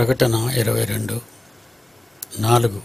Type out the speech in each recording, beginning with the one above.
ప్రకటన ఇరవై రెండు. నాలుగు.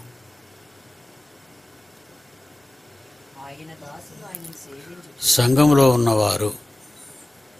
సంఘంలో ఉన్నవారు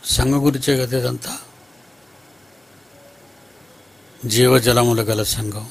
సంఘం గురించే కదా ఇదంతా? జీవజలములు గల సంఘం.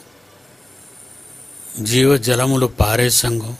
జీవజలములు పారే సంఘం.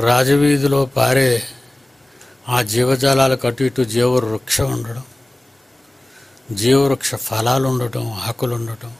రాజవీధిలో పారే ఆ జీవజాలాలకు అటు ఇటు జీవ వృక్షం ఉండడం. జీవవృక్ష ఫలాలు ఉండటం ఆకులు ఉండటం.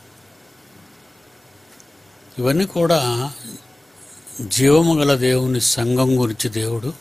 ఇవన్నీ కూడా జీవము గల దేవుని సంఘం గురించి దేవుడు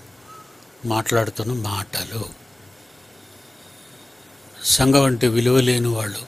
మాట్లాడుతున్న మాటలు. సంఘం అంటే విలువ లేని వాళ్ళు.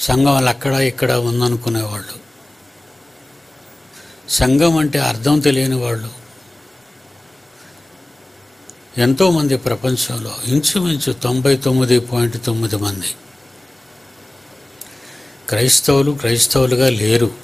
సంఘం వాళ్ళు అక్కడ ఇక్కడ ఉందనుకునేవాళ్ళు. సంఘం అంటే అర్థం తెలియని వాళ్ళు. ఎంతోమంది ప్రపంచంలో ఇంచుమించు తొంభై తొమ్మిది పాయింట్ తొమ్మిది మంది. క్రైస్తవులు క్రైస్తవులుగా లేరు.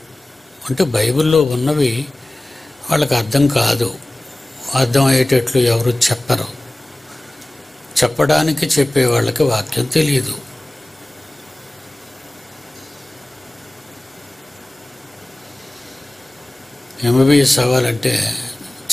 అంటే బైబిల్లో ఉన్నవి వాళ్ళకి అర్థం కాదు. అర్థం అయ్యేటట్లు ఎవరు చెప్పరు. చెప్పడానికి చెప్పే వాళ్ళకి వాక్యం తెలియదు ఎంబీబీఎస్ అవ్వాలంటే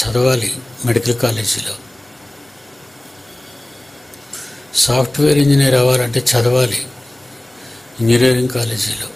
చదవాలి మెడికల్ కాలేజీలో. సాఫ్ట్వేర్ ఇంజనీర్ అవ్వాలంటే చదవాలి. ఇంజనీరింగ్ కాలేజీలో.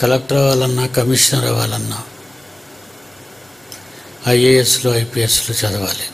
కలెక్టర్ అవ్వాలన్నా కమిషనర్ అవ్వాలన్నా ఐఏఎస్లు ఐపీఎస్లు చదవాలి.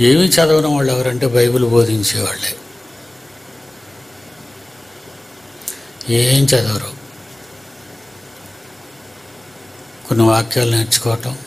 ఏమీ చదవని వాళ్ళు ఎవరంటే బైబిల్ బోధించేవాళ్ళే. ఏం చదవరు. కొన్ని వాక్యాలు నేర్చుకోవటం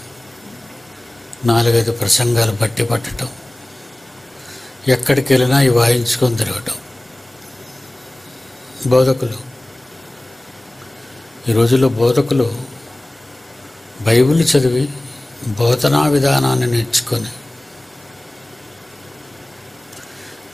నాలుగైదు ప్రసంగాలు బట్టి పట్టడం ఎక్కడికి వెళ్ళినా ఇవి వాయించుకొని తిరగటం. బోధకులు. ఈ రోజుల్లో బోధకులు బైబిల్ చదివి బోధనా విధానాన్ని నేర్చుకొని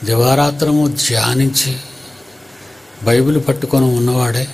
దివారాత్రము ధ్యానించి బైబిల్ పట్టుకొని ఉన్నవాడే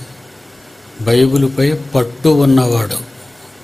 బైబిల్పై పట్టు ఉన్నవాడు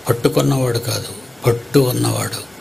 పట్టుకున్నవాడు కాదు పట్టు ఉన్నవాడు.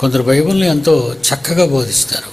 కొందరు బైబిల్ని ఎంతో చక్కగా బోధిస్తారు.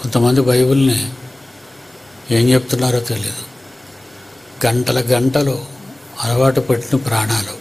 కొంతమంది బైబిల్ని ఏం చెప్తున్నారో తెలియదు గంటల గంటలు అలవాటు పట్టిన ప్రాణాలు.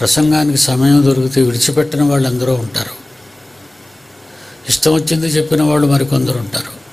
ప్రసంగానికి సమయం దొరికితే విడిచిపెట్టిన వాళ్ళు అందరూ ఉంటారు. ఇష్టం వచ్చింది చెప్పిన వాళ్ళు మరికొందరు ఉంటారు.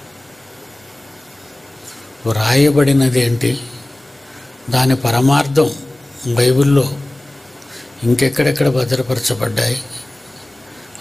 వ్రాయబడినది ఏంటి దాని పరమార్థం బైబిల్లో ఇంకెక్కడెక్కడ భద్రపరచబడ్డాయి?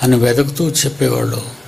అని వెతుకుతూ చెప్పేవాళ్ళు.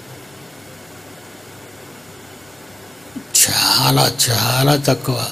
చాలా చాలా తక్కువ.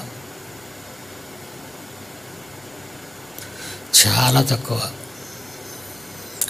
చాలా తక్కువ.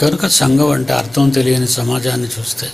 కనుక సంఘం అంటే అర్థం తెలియని సమాజాన్ని చూస్తే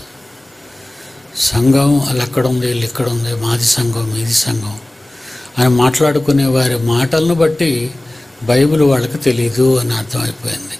సంఘం వాళ్ళు అక్కడ ఉంది వీళ్ళు ఇక్కడ ఉంది మాది సంఘం మీది సంఘం అని మాట్లాడుకునే వారి మాటలను బట్టి బైబిల్ వాళ్ళకి తెలియదు అని అర్థమైపోయింది.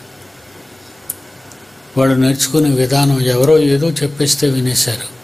వాళ్ళు నేర్చుకునే విధానం ఎవరో ఏదో చెప్పేస్తే వినేశారు.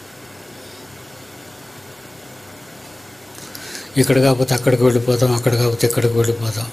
ఇక్కడ కాకపోతే అక్కడికి వెళ్ళిపోతాం అక్కడ కాకపోతే ఇక్కడికి వెళ్ళిపోతాం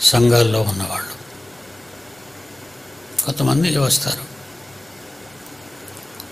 సంఘాల్లో ఉన్నవాళ్ళు. కొంతమంది వస్తారు.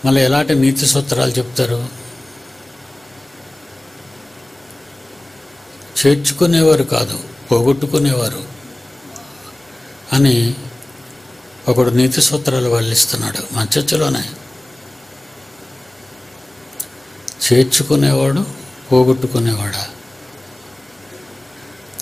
మళ్ళీ ఎలాంటి నీతి సూత్రాలు చెప్తారు? చేర్చుకునేవారు కాదు పోగొట్టుకునేవారు అని ఒకడు నీతి సూత్రాలు వల్లిస్తున్నాడు మన చర్చలోనే. చేర్చుకునేవాడు పోగొట్టుకునేవాడా?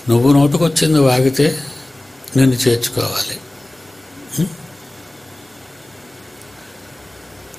నువ్వు నోటుకొచ్చింది వాగితే నిన్ను చేర్చుకోవాలి.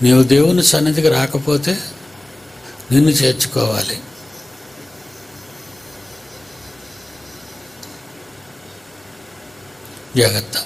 నీవు దేవుని సన్నిధికి రాకపోతే నిన్ను చేర్చుకోవాలి. జాగ్రత్త.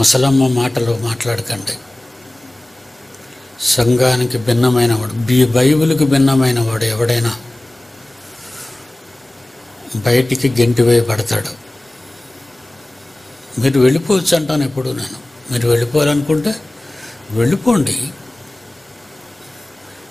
ముసలమ్మ మాటలు మాట్లాడకండి. సంఘానికి భిన్నమైన వాడు బి బైబిల్కి భిన్నమైన వాడు ఎవడైనా బయటికి గెంటి వేయబడతాడు మీరు వెళ్ళిపోవచ్చు అంటాను ఎప్పుడు నేను. మీరు వెళ్ళిపోవాలనుకుంటే వెళ్ళిపోండి.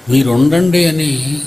మీరు ఉండండి అని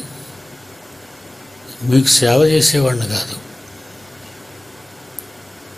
మీకు సేవ చేసేవాడిని కాదు.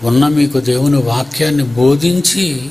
ఉన్న మీకు దేవుని వాక్యాన్ని బోధించి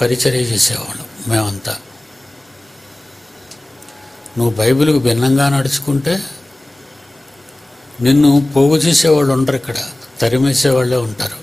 పరిచర్య చేసేవాళ్ళం మేమంతా. నువ్వు బైబిల్కు భిన్నంగా నడుచుకుంటే నిన్ను పోగు చేసేవాళ్ళు ఉండరు ఇక్కడ తరిమేసేవాళ్ళే ఉంటారు.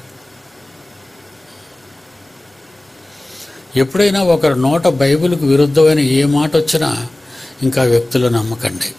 ఎప్పుడైనా ఒకరి నోట బైబిల్కు విరుద్ధమైన ఏ మాట వచ్చినా ఇంకా వ్యక్తులు నమ్మకండి.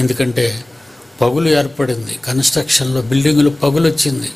ఎందుకంటే పగులు ఏర్పడింది. కన్స్ట్రక్షన్లో బిల్డింగులు పగులు వచ్చింది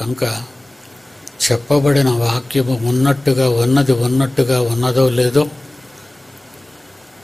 కనుక చెప్పబడిన వాక్యము ఉన్నట్టుగా ఉన్నది ఉన్నట్టుగా ఉన్నదో లేదో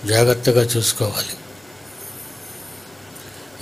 జాగ్రత్తగా చూసుకోవాలి.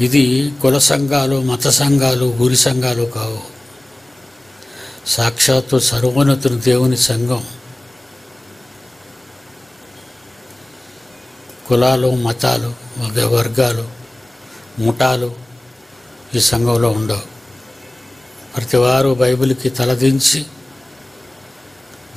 ఇది కుల సంఘాలు మత సంఘాలు గురి సంఘాలు కావు. సాక్షాత్తు సర్వోన్నతుని దేవుని సంఘం. కులాలు మతాలు వర్గ- వర్గాలు ముఠాలు ఈ సంఘంలో ఉండవు. ప్రతివారు బైబిల్కి తలదించి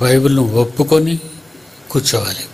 బైబిల్ను ఒప్పుకొని కూర్చోవాలి.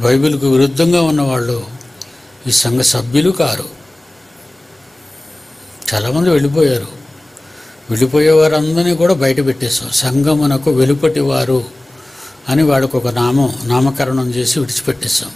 బైబిల్కు విరుద్ధంగా ఉన్నవాళ్ళు ఈ సంఘ సభ్యులు కారు. చాలామంది వెళ్ళిపోయారు. వెళ్ళిపోయే వారందరినీ కూడా బయట పెట్టేశాం సంఘమునకు వెలుపటి వారు అని వాడికి ఒక నామం నామకరణం చేసి విడిచిపెట్టేశాం.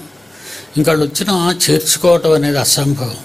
ఇంకా వాళ్ళు వచ్చినా చేర్చుకోవటం అనేది అసంభవం.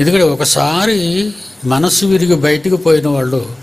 ఎందుకంటే ఒకసారి మనసు విరిగి బయటికి పోయిన వాళ్ళు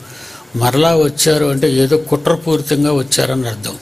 మరలా వచ్చారు అంటే ఏదో కుట్రపూరితంగా వచ్చారని అర్థం.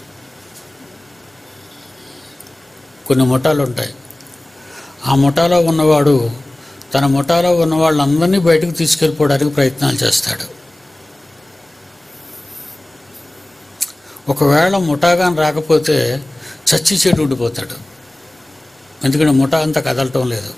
కొన్ని ముఠాలు ఉంటాయి ఆ ముఠాలో ఉన్నవాడు తన ముఠాలో ఉన్న వాళ్ళందరినీ బయటకు తీసుకెళ్ళిపోవడానికి ప్రయత్నాలు చేస్తాడు. ఒకవేళ ముఠాగాని రాకపోతే చచ్చి చెడు ఉండిపోతాడు. ఎందుకంటే ముఠా అంతా కదలటం లేదు.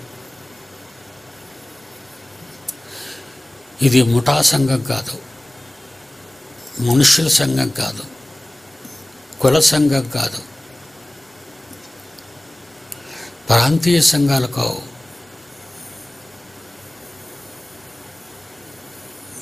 ఇది ముఠా సంఘం కాదు. మనుషుల సంఘం కాదు. కుల సంఘం కాదు. ప్రాంతీయ సంఘాలు కావు.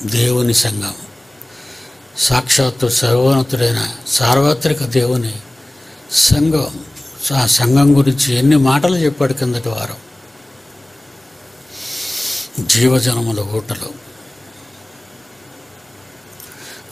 దేవుని సంఘం. సాక్షాత్తు సర్వోన్నతుడైన సార్వత్రిక దేవుని సంఘం. ఆ సంఘం గురించి ఎన్ని మాటలు చెప్పాడు కిందటి వారం? జీవజనముల ఊటలు.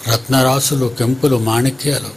రత్నరాసులు కెంపులు మాణిక్యాలు.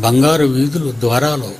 బంగారు వీధులు ద్వారాలు.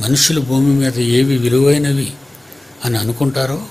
మనుషులు భూమి మీద ఏవి విలువైనవి అని అనుకుంటారో?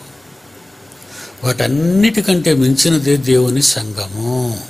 వాటన్నిటికంటే మించినదే దేవుని సంఘము.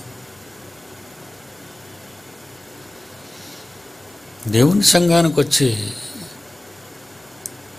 దేవుని సంఘానికి వచ్చి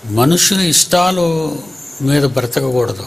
మనుషుని ఇష్టాలు మీద బ్రతకకూడదు.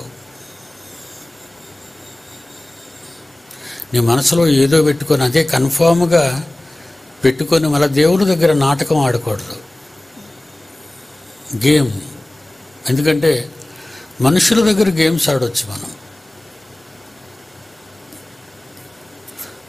నీ మనసులో ఏదో పెట్టుకొని అదే కన్ఫామ్గా పెట్టుకొని మళ్ళీ దేవుని దగ్గర నాటకం ఆడకూడదు. గేమ్. ఎందుకంటే మనుషుల దగ్గర గేమ్స్ ఆడవచ్చు మనం.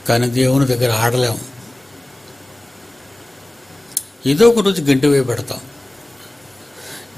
కానీ దేవుని దగ్గర ఆడలేము. ఏదో ఒక రోజు గంటి వేయబడతాం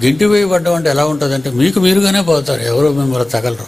గంటి వేయబడ్డం అంటే ఎలా ఉంటుందంటే మీకు మీరుగానే పోతారు. ఎవరో మిమ్మల్ని తగలరు.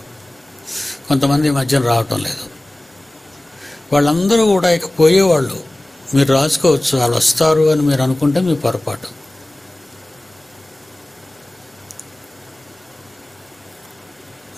కొంతమంది ఈ మధ్యన రావటం లేదు. వాళ్ళందరూ కూడా ఇక పోయేవాళ్ళు. మీరు రాసుకోవచ్చు వాళ్ళు వస్తారు అని మీరు అనుకుంటే మీ పొరపాటు.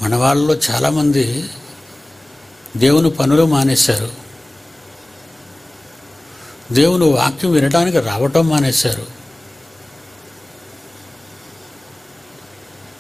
మన వాళ్ళలో చాలామంది దేవుని పనులు మానేశారు. దేవుని వాక్యం వినడానికి రావటం మానేశారు.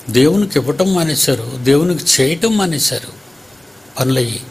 దేవునికి ఇవ్వటం మానేశారు. దేవునికి చేయటం మానేశారు. పనులయ్యి.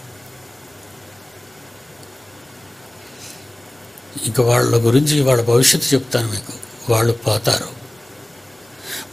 ఇంక వాళ్ళ గురించి వాళ్ళ భవిష్యత్తు చెప్తాను మీకు. వాళ్ళు పోతారు.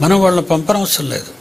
మనం వాళ్ళని పంపనవసరం లేదు.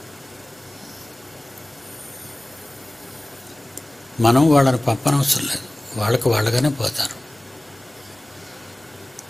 మనం వాళ్ళని పంపనవసరం లేదు. వాళ్ళకు వాళ్ళగానే పోతారు.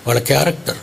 వాళ్ళ క్యారెక్టర్.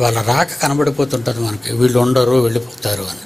వాళ్ళ రాక కనబడిపోతుంటుంది మనకి. వీళ్ళు ఉండరు వెళ్ళిపోతారు అని.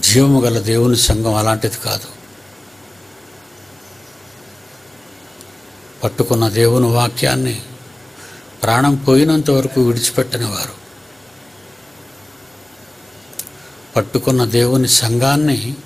జీవము గల దేవుని సంఘం అలాంటిది కాదు. పట్టుకున్న దేవుని వాక్యాన్ని ప్రాణం పోయినంత వరకు విడిచిపెట్టనివారు వారు పట్టుకున్న దేవుని సంఘాన్ని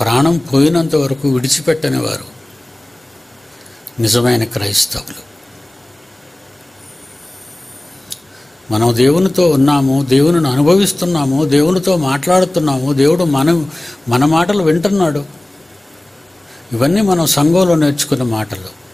ప్రాణం పోయినంత వరకు విడిచిపెట్టని వారు నిజమైన క్రైస్తవులు. మనం దేవునితో ఉన్నాము దేవునిని అనుభవిస్తున్నాము దేవునితో మాట్లాడుతున్నాము దేవుడు మన మన మాటలు వింటున్నాడు. ఇవన్నీ మనం సంఘంలో నేర్చుకున్న మాటలు.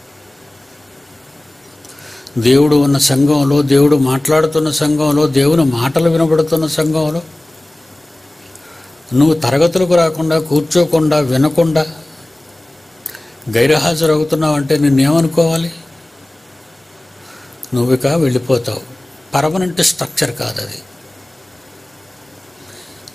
దేవుడు ఉన్న సంఘంలో దేవుడు మాట్లాడుతున్న సంఘంలో దేవుని మాటలు వినబడుతున్న సంఘంలో నువ్వు తరగతులకు రాకుండా కూర్చోకుండా వినకుండా గైరహాజరు అవుతున్నావు అంటే నిన్నేమనుకోవాలి? నువ్వు ఇక వెళ్ళిపోతావు. పర్మనెంట్ స్ట్రక్చర్ కాదు అది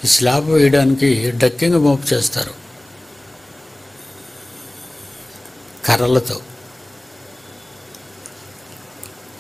ఈ స్లాబ్ వేయడానికి డక్కింగ్ మోపు చేస్తారు. కర్రలతో.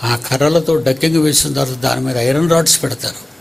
ఆ కర్రలతో డక్కింగ్ వేసిన తర్వాత దాని మీద ఐరన్ రాడ్స్ పెడతారు.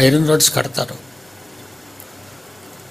ఐరన్ రాడ్స్ కడతారు.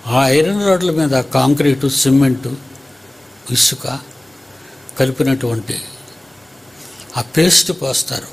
ఆ ఐరన్ రాడ్ల మీద కాంక్రీటు సిమెంటు ఇసుక కలిపినటువంటి ఆ పేస్ట్ పోస్తారు.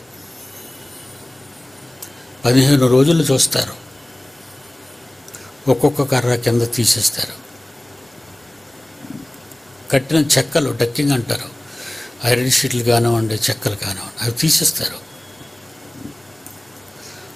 పదిహేను రోజులు చూస్తారు. ఒక్కొక్క కర్ర కింద తీసేస్తారు. కట్టిన చెక్కలు డక్కింగ్ అంటారు. ఐరన్ షీట్లు కానివ్వండి చెక్కలు కానివ్వండి అవి తీసేస్తారు.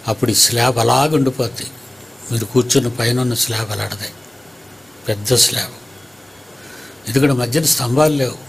అప్పుడు ఈ స్లాబ్ అలాగ ఉండిపోద్ది. మీరు కూర్చున్న పైన ఉన్న స్లాబ్ అలాడదే పెద్ద స్లాబ్. ఎందుకంటే మధ్యన స్తంభాలు లేవు.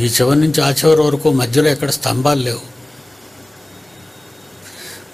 ఈ చివరి నుంచి ఆ చివరి వరకు మధ్యలో ఎక్కడ స్తంభాలు లేవు.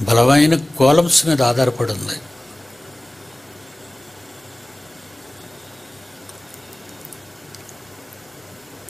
బలమైన కోలమ్స్ మీద ఆధారపడి ఉంది.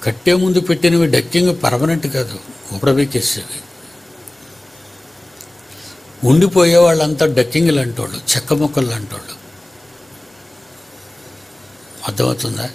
కట్టే ముందు పెట్టినవి డక్కింగ్ పర్మనెంట్ కాదు. ఉపడబెక్కేసేవి ఉండిపోయే వాళ్ళంతా డక్కింగ్లు అంటోళ్ళు చెక్క మొక్కలు అంటోళ్ళు అర్థమవుతుందా?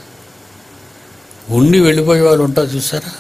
ఉండి వెళ్ళిపోయే వాళ్ళు ఉంటారు చూసారా?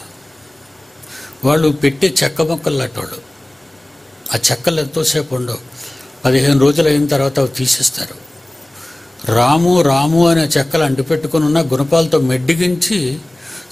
వాళ్ళు పెట్టే చెక్క మొక్కలు లాంటోళ్ళు. ఆ చెక్కలు ఎంతోసేపు ఉండవు. పదిహేను రోజులు అయిన తర్వాత అవి తీసేస్తారు. రాము రాము అనే చెక్కలు అంటిపెట్టుకుని ఉన్న గుణపాలతో మెడ్డిగించి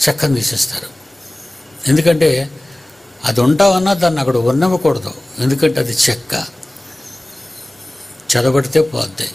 చెక్కను తీసేస్తారు. ఎందుకంటే అది ఉంటావన్నా దాన్ని అక్కడ ఉన్నవ్వకూడదు ఎందుకంటే అది చెక్క. చెదబడితే పోద్ది.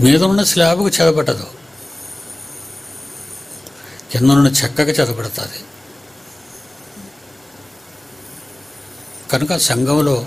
మీద ఉన్న స్లాబ్కు చెదబట్టదు కింద ఉన్న చెక్కకు చెదబడుతుంది కనుక సంఘంలో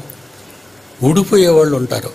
ఊడిపోయే వాళ్ళు ఉంటారు.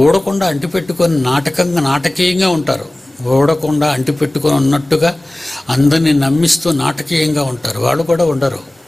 ఊడకుండా అంటిపెట్టుకొని నాటకంగా నాటకీయంగా ఉంటారు. ఊడకుండా అంటిపెట్టుకొని ఉన్నట్టుగా అందరినీ నమ్మిస్తూ నాటకీయంగా ఉంటారు. వాళ్ళు కూడా ఉండరు.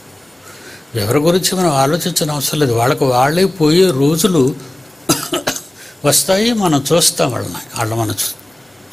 ఎవరి గురించి మనం ఆలోచించిన అవసరం లేదు. వాళ్ళకు వాళ్ళే పోయే రోజులు వస్తాయి మనం చూస్తాం వాళ్ళని. వాళ్ళని మనం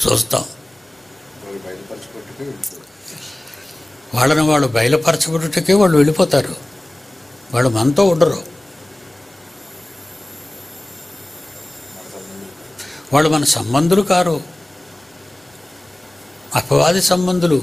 చూస్తాం. వాళ్ళని వాళ్ళు బయలుపరచబడుటకే వాళ్ళు వెళ్ళిపోతారు. వాళ్ళు మనతో ఉండరు. వాళ్ళు మన సంబంధులు కారు. అపవాది సంబంధులు.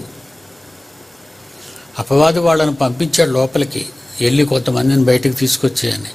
అపవాది వాళ్ళని పంపించాడు లోపలికి. వెళ్ళి కొంతమందిని బయటికి తీసుకొచ్చేయని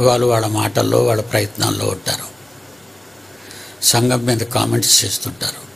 వాళ్ళు వాళ్ళ మాటల్లో వాళ్ళ ప్రయత్నాల్లో ఉంటారు. సంఘం మీద కామెంట్స్ చేస్తుంటారు.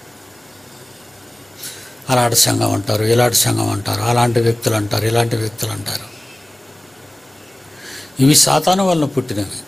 అలాంటి సంఘం అంటారు ఇలాంటి సంఘం అంటారు అలాంటి వ్యక్తులు అంటారు ఇలాంటి వ్యక్తులు అంటారు. ఇవి సాతాను వలన పుట్టినవి.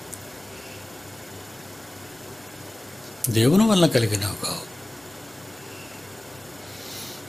దేవుని వలన కలిగినవి కావు.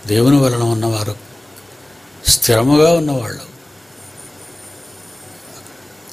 దేవుని వలన ఉన్నవారు స్థిరముగా ఉన్నవాళ్ళు.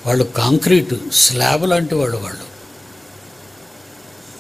వాళ్ళు కాంక్రీటు స్లాబ్ లాంటి వాళ్ళు వాళ్ళు.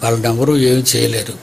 వాళ్ళని ఎవరూ ఏమి చేయలేరు.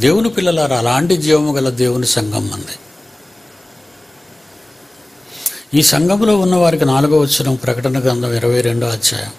దేవుని పిల్లలారు అలాంటి జీవము గల దేవుని సంఘం ఉంది. ఈ సంఘంలో ఉన్నవారికి నాలుగో వచ్చిన ప్రకటన గ్రంథం ఇరవై రెండో అధ్యాయం.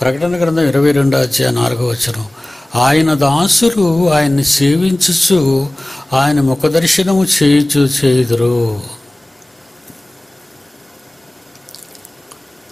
ప్రకటన గ్రంథం ఇరవై రెండో అధ్యాయం నాలుగో వచనం. ఆయన దాసులు ఆయన్ని సేవించుచు ఆయన ముఖదర్శనము చేయుచు చేయుదురు.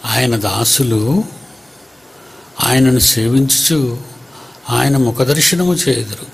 ఆయన దాసులు ఆయనను సేవించుచు ఆయన ముఖదర్శనము చేయుదురు.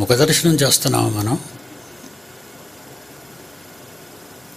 ముఖదర్శనం చేస్తున్నామా మనం?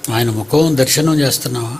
ఆయన ముఖం దర్శనం చేస్తున్నావా?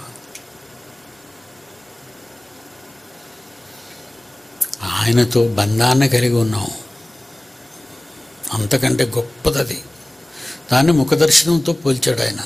ఆయనతో బంధాన్ని కలిగి ఉన్నాం. అంతకంటే గొప్పదది. దాన్ని ముఖదర్శనంతో పోల్చాడు ఆయన.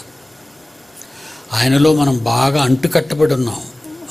ఆయనలో మనం బాగా అంటుకట్టబడి ఉన్నాం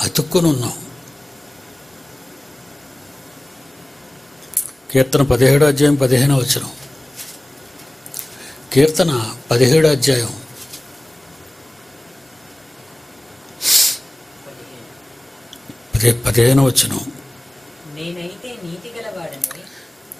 అతుక్కుని ఉన్నాం. కీర్తన పదిహేడో అధ్యాయం పదిహేనో వచ్చిన కీర్తన పదిహేడో అధ్యాయం. పదే పదిహేనో వచనం నేనైతే నీతి గలవాడని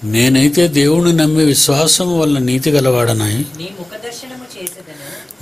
నేనైతే దేవుని నమ్మి విశ్వాసం వల్ల నీతి గలవాడనై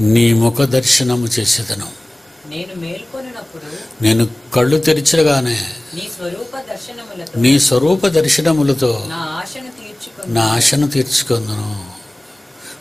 నీ ముఖ దర్శనము చేసేదను. నేను కళ్ళు తెరిచగానే నీ స్వరూప దర్శనములతో నా ఆశను తీర్చుకుందును.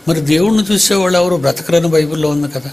మరి దేవుణ్ణి చూసేవాళ్ళు ఎవరు? బ్రతకరని బైబిల్లో ఉంది కదా.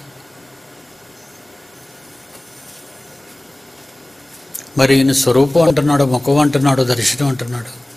మరి ఈయన స్వరూపం అంటున్నాడు ముఖం అంటున్నాడు దర్శనం అంటున్నాడు?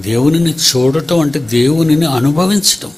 దేవునిని చూడటం అంటే దేవునిని అనుభవించటం.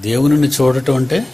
దేవునిని చూడటం అంటే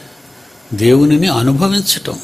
దేవునిని అనుభవించటం.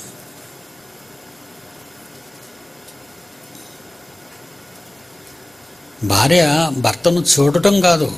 భార్య భర్తను చూడటం కాదు.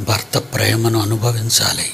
భర్త ప్రేమను అనుభవించాలి.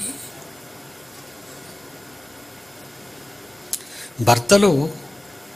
భర్తలు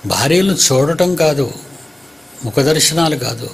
భార్యలు చూడటం కాదు ముఖదర్శనాలు కాదు.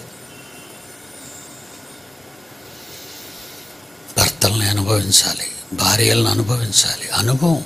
భర్తల్ని అనుభవించాలి భార్యలను అనుభవించాలి. అనుభవం.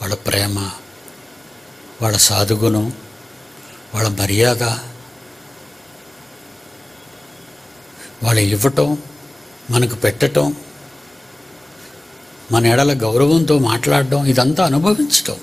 వాళ్ళ ప్రేమ వాళ్ళ సాధుగుణం వాళ్ళ మర్యాద వాళ్ళు ఇవ్వటం మనకు పెట్టటం మన ఎడల గౌరవంతో మాట్లాడడం ఇదంతా అనుభవించటం.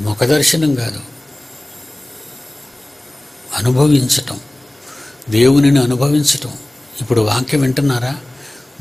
ముఖదర్శనం కాదు. అనుభవించటం. దేవునిని అనుభవించటం. ఇప్పుడు వాక్యం వింటున్నారా?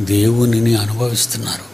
దేవునిని అనుభవిస్తున్నారు.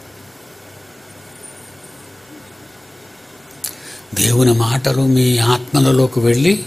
దేవుని మాటలు మీ ఆత్మలలోకి వెళ్ళి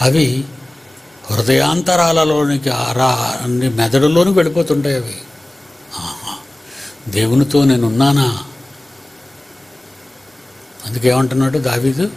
అవి హృదయాంతరాలలోనికి రా అన్ని మెదడులోనికి వెళ్ళిపోతుంటాయి అవి. దేవునితో నేను ఉన్నానా అందుకేమంటున్నాడు దావీదు?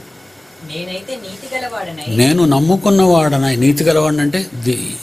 నేను నమ్ముకున్నవాడన. నీతి గలవాడంటే ది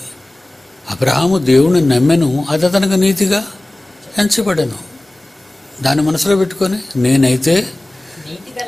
అబ్రహాము దేవుని నమ్మెను అది అతనికి నీతిగా ఎంచబడెను. దాన్ని మనసులో పెట్టుకొని నేనైతే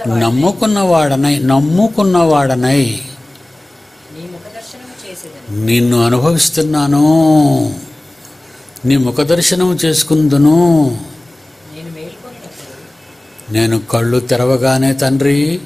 నమ్ముకున్నవాడనై నమ్ముకున్నవాడనై. నిన్ను అనుభవిస్తున్నాను. నీ ముఖదర్శనం చేసుకుందును. నేను కళ్ళు తెరవగానే తండ్రి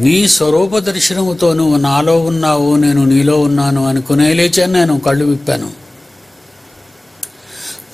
నీ స్వరూప దర్శనముతో నువ్వు నాలో ఉన్నావు నేను నీలో ఉన్నాను అనుకునే లేచాను నేను కళ్ళు విప్పాను.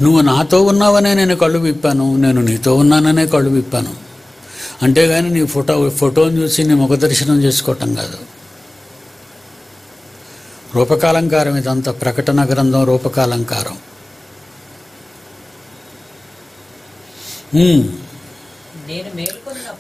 నువ్వు నాతో ఉన్నావనే నేను కళ్ళు విప్పాను నేను నీతో ఉన్నాననే కళ్ళు విప్పాను. అంతేగాని నీ ఫోటో ఫోటోని చూసి నీ ముఖ దర్శనం చేసుకోవటం కాదు. రూపకాలంకారం ఇదంతా ప్రకటన గ్రంథం రూపకాలంకారం.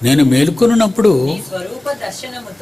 నేను మేలుకొనున్నప్పుడు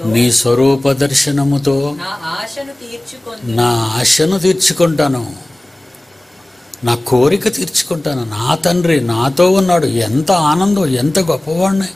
నీ స్వరూప దర్శనముతో నీ ఆశను తీర్చుకొని నా ఆశను తీర్చుకుంటాను. నా కోరిక తీర్చుకుంటాను. నా తండ్రి నాతో ఉన్నాడు. ఎంత ఆనందం ఎంత గొప్పవాడిని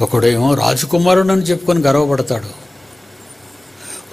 ఒకడేమో రాజకుమారుడు అని చెప్పుకొని గర్వపడతాడు.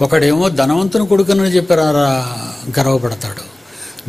ఒకడేమో ధనవంతుని కొడుకునని చెప్పారా గర్వపడతాడు.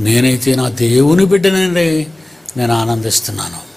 నేనైతే నా దేవుని బిడ్డనని నేను ఆనందిస్తున్నాను.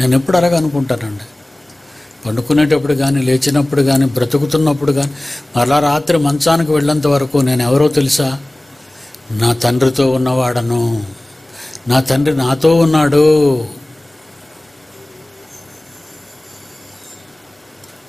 నేను ఎప్పుడు అరగనుకుంటానండి పండుకునేటప్పుడు కానీ లేచినప్పుడు కానీ బ్రతుకుతున్నప్పుడు కానీ మరలా రాత్రి మంచానికి వెళ్ళేంత వరకు నేను ఎవరో తెలుసా? నా తండ్రితో ఉన్నవాడను. నా తండ్రి నాతో ఉన్నాడు.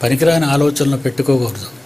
పనికిరాని ఆలోచనలు పెట్టుకోకూడదు.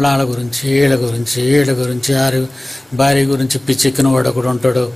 వాళ్ళ గురించి వీళ్ళ గురించి వీళ్ళ గురించి ఆరు భార్య గురించి పిచ్చెక్కిన వాడు ఒకడు ఉంటాడు.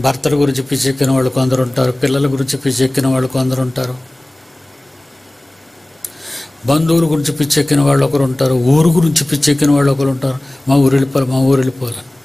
భర్తల గురించి పిచ్చెక్కిన వాళ్ళు కొందరు ఉంటారు. పిల్లల గురించి పిచ్చెక్కిన వాళ్ళు కొందరు ఉంటారు. బంధువుల గురించి పిచ్చెక్కిన వాళ్ళు ఒకరు ఉంటారు. ఊరు గురించి పిచ్చెక్కిన వాళ్ళు ఒకరు ఉంటారు. మా ఊరు వెళ్ళిపోవాలి మా ఊరు వెళ్ళిపోవాలని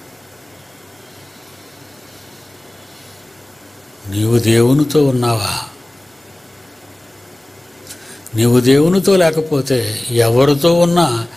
నీవు దేవునితో ఉన్నావా? నీవు దేవునితో లేకపోతే ఎవరితో ఉన్నా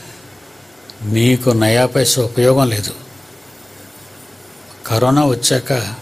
నీకు నయా పైస ఉపయోగం లేదు. కరోనా వచ్చాక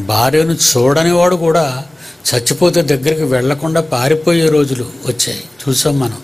భార్యను చూడని వాడు కూడా చచ్చిపోతే దగ్గరికి వెళ్ళకుండా పారిపోయే రోజులు వచ్చాయి. చూసాం మనం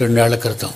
రెండేళ్ళ క్రితం.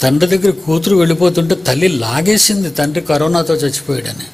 తండ్రి దగ్గర కూతురు వెళ్ళిపోతుంటే తల్లి లాగేసింది తండ్రి కరోనాతో చచ్చిపోయాడని.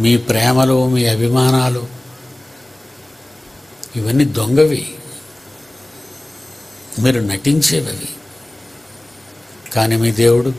మీ ప్రేమలు మీ అభిమానాలు ఇవన్నీ దొంగవి. మీరు నటించేవి అవి కానీ మీ దేవుడు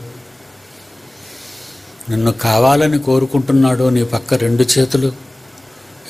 నిన్ను కావాలని కోరుకుంటున్నాడు నీ పక్క రెండు చేతులు.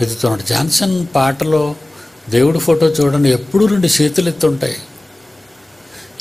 ఎత్తుతున్నాడు జాన్సన్ పాటలో దేవుడి ఫోటో చూడండి ఎప్పుడూ రెండు చేతులు ఎత్తుంటాయి.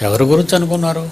ఎవరి గురించి అనుకున్నారు?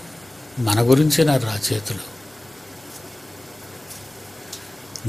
మన గురించేనారు ఆ చేతులు.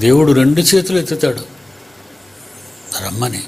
దేవుడు రెండు చేతులు ఎత్తుతాడు. రమ్మని.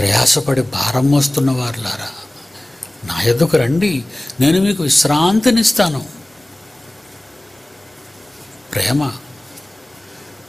ప్రయాసపడి భారం మోస్తున్న వారులారా నా ఎద్దుకు రండి నేను మీకు విశ్రాంతినిస్తాను. ప్రేమ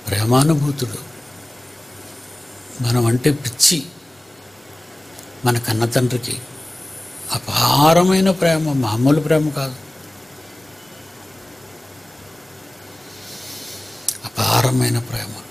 ప్రేమానుభూతుడు మనం అంటే పిచ్చి మన కన్న తండ్రికి అపారమైన ప్రేమ మామూలు ప్రేమ కాదు. అపారమైన ప్రేమ.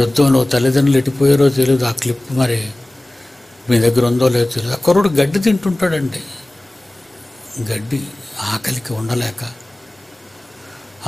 యుద్ధంలో తల్లిదండ్రులు ఎట్టిపోయారో తెలియదు ఆ క్లిప్ మరి మీ దగ్గర ఉందో లేదో తెలియదు ఆ కుర్రుడు గడ్డి తింటుంటాడండి. గడ్డి ఆకలికి ఉండలేక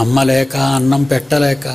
అమ్మ లేక అన్నం పెట్టలేక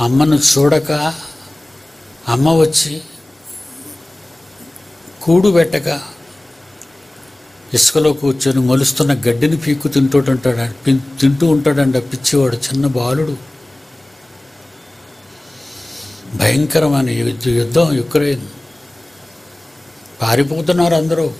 అమ్మను చూడక అమ్మ వచ్చి కూడు పెట్టక ఇసుకలో కూర్చొని మొలుస్తున్న గడ్డిని పీక్కు తింటుంటాడు తింటూ ఉంటాడండి ఆ పిచ్చివాడు చిన్న బాలుడు. భయంకరమైన యుద్ధ యుద్ధం యుక్రెయిన్. పారిపోతున్నారు అందరూ.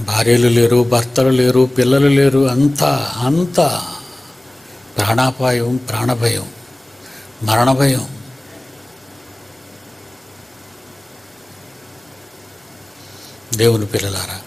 భార్యలు లేరు భర్తలు లేరు పిల్లలు లేరు అంతా అంతా ప్రాణాపాయం ప్రాణభయం మరణ భయం దేవుని పిల్లలారా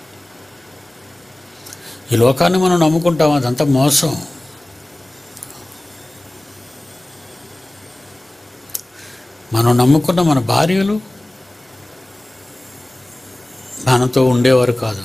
ఈ లోకాన్ని మనం నమ్ముకుంటాం అదంతా మోసం. మనం నమ్ముకున్న మన భార్యలు మనతో ఉండేవారు కాదు.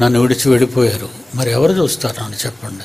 నన్ను విడిచి వెళ్ళిపోయారు. మరి ఎవరు చూస్తారు నన్ను చెప్పండి.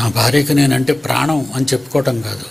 నా భార్యకి నేనంటే ప్రాణం అని చెప్పుకోవటం కాదు.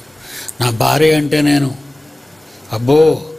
నా భార్య అంటే నేను అబ్బో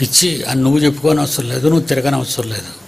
పిచ్చి అని నువ్వు చెప్పుకోని అవసరం లేదు నువ్వు తిరగని అవసరం లేదు.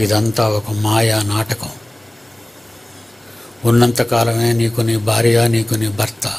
ఇదంతా ఒక మాయా నాటకం. ఉన్నంతకాలమే నీకు నీ భార్య నీకు నీ భర్త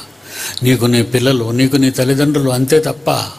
నీకు నీ పిల్లలు నీకు నీ తల్లిదండ్రులు అంతే తప్ప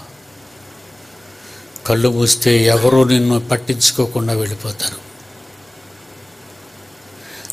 కళ్ళు మూస్తే ఎవరూ నిన్ను పట్టించుకోకుండా వెళ్ళిపోతారు.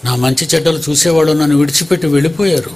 నా మంచి చెడ్డలు చూసేవాళ్ళు నన్ను విడిచిపెట్టి వెళ్ళిపోయారు.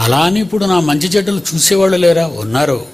అలా అని ఇప్పుడు నా మంచి చెడ్డలు చూసేవాళ్ళు లేరా? ఉన్నారు?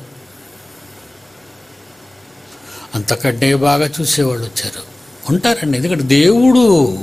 అంతకంటే బాగా చూసేవాళ్ళు వచ్చారు. ఉంటారండి. ఎందుకంటే దేవుడు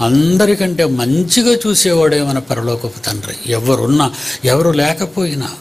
అందరికంటే మంచిగా చూసేవాడే మన పరలోకపు తండ్రి. ఎవరున్నా ఎవరు లేకపోయినా.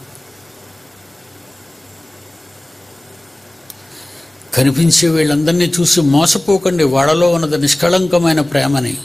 కనిపించే వీళ్ళందరినీ చూసి మోసపోకండి. వాళ్ళలో ఉన్నది నిష్కళంకమైన ప్రేమని.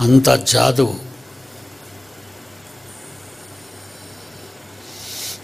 అంత జాదు.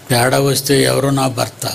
తేడా వస్తే ఎవరు నా భర్త?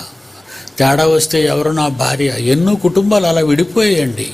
తేడా వస్తే ఎవరు నా భార్య? ఎన్నో కుటుంబాలు అలా విడిపోయాయండి.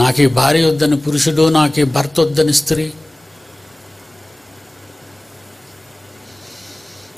నాకు ఈ భార్య వద్దని పురుషుడు నాకు ఈ భర్త వద్దని స్త్రీ.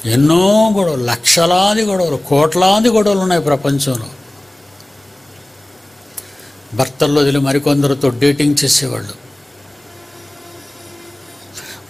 ఎన్నో గొడవలు లక్షలాది గొడవలు కోట్లాది గొడవలు ఉన్నాయి ప్రపంచంలో. భర్తల్లో వదిలి మరికొందరితో డేటింగ్ చేసేవాళ్ళు.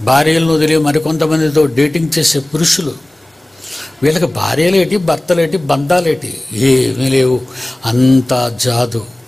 భార్యలను వదిలి మరికొంతమందితో డేటింగ్ చేసే పురుషులు. వీళ్ళకి భార్యలేటి భర్తలేటి బంధాలేటి ఏమీ లేవు. అంతా జాదు.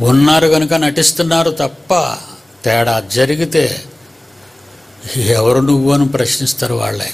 ఉన్నారు కనుక నటిస్తున్నారు తప్ప తేడా జరిగితే ఎవరు నువ్వు అని ప్రశ్నిస్తారు వాళ్ళే.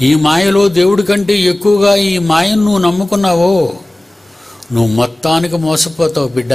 ఈ మాయలో దేవుడి కంటే ఎక్కువగా ఈ మాయను నువ్వు నమ్ముకున్నావో నువ్వు మొత్తానికి మోసపోతావు బిడ్డ.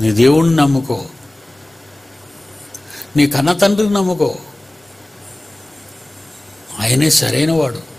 నీ దేవుణ్ణి నమ్ముకో. నీ కన్న తండ్రిని నమ్ముకో. ఆయనే సరైనవాడు.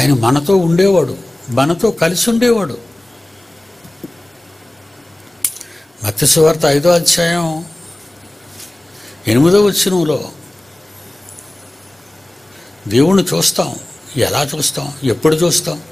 ఆయన మనతో ఉండేవాడు మనతో కలిసి ఉండేవాడు. మత్స్యవార్త ఐదో అధ్యాయం ఎనిమిదో వచ్చినంలో దేవుణ్ణి చూస్తాం. ఎలా చూస్తాం? ఎప్పుడు చూస్తాం?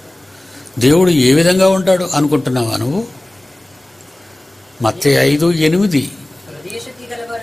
దేవుడు ఏ విధంగా ఉంటాడు అనుకుంటున్నావా నువ్వు? మత్తే ఐదు ఎనిమిది.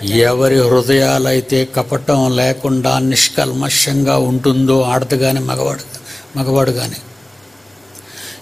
ఎవరి హృదయాలైతే కపటం లేకుండా నిష్కల్మషంగా ఉంటుందో ఆడదు కానీ మగవాడు. మగవాడు కానీ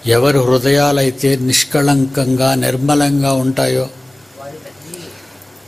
ఎవరి హృదయాలైతే నిష్కళంకంగా నిర్మలంగా ఉంటాయో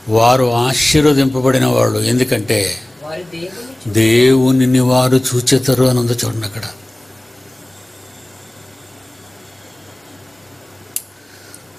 వారు ఆశీర్వదింపబడిన వాళ్ళు. ఎందుకంటే దేవుని దేవునిని వారు చూచెతరు అని ఉంది చూడండి అక్కడ.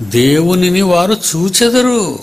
దేవునిని వారు చూచెదరు.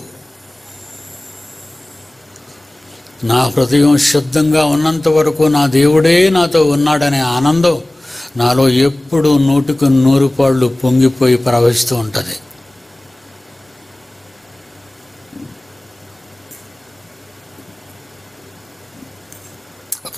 నా హృదయం శుద్ధంగా ఉన్నంత వరకు నా దేవుడే నాతో ఉన్నాడనే ఆనందం నాలో ఎప్పుడు నూటికి నూరు పాళ్ళు పొంగిపోయి ప్రవహిస్తూ ఉంటుంది.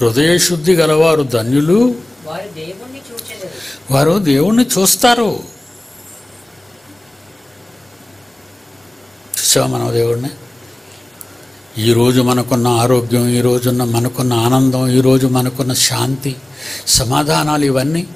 హృదయ శుద్ధి గలవారు ధన్యులు. వారు దేవుణ్ణి చూచెదరు. వారు దేవుణ్ణి చూస్తారు. చూసావా మనం దేవుణ్ణి ఈరోజు మనకున్న ఆరోగ్యం ఈరోజున్న మనకున్న ఆనందం ఈరోజు మనకున్న శాంతి సమాధానాలు ఇవన్నీ.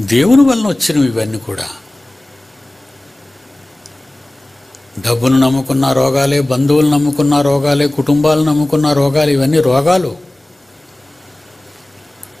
దేవుని వలన వచ్చినవి ఇవన్నీ కూడా. డబ్బును నమ్ముకున్న రోగాలే బంధువులు నమ్ముకున్న రోగాలే కుటుంబాలు నమ్ముకున్న రోగాలు ఇవన్నీ రోగాలు.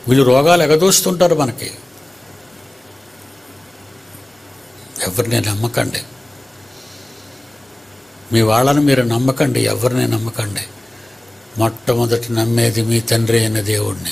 వీళ్ళు రోగాలు ఎగదోస్తుంటారు మనకి. ఎవరిని నమ్మకండి. మీ వాళ్ళని మీరు నమ్మకండి ఎవరిని నమ్మకండి. మొట్టమొదటి నమ్మేది మీ తండ్రి అయిన దేవుణ్ణి.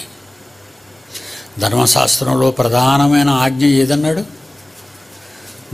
ధర్మశాస్త్రంలో ప్రధానమైన ఆజ్ఞ ఏదన్నాడు?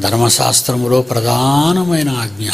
ధర్మశాస్త్రములో ప్రధానమైన ఆజ్ఞ.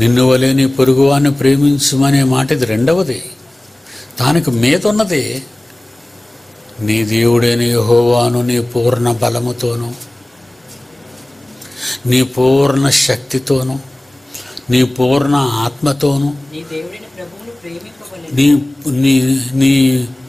నిన్ను వలే నీ పొరుగువాన్ని ప్రేమించుమనే మాట ఇది రెండవది. దానికి మీదున్నది నీ దేవుడేని హోవాను నీ పూర్ణ బలముతోను నీ పూర్ణ శక్తితోను నీ పూర్ణ ఆత్మతోను నీ నీ నీ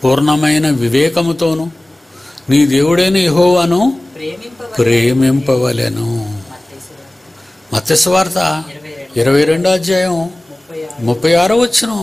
పూర్ణమైన వివేకముతోను నీ దేవుడైన యెహోవాను ప్రేమింపవలెను. మత్స్యవార్త ఇరవై రెండు అధ్యాయం ముప్పై ఆరు. వచ్చును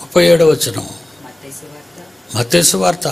ముప్పై ఏడో వచ్చును మత్స్యవార్త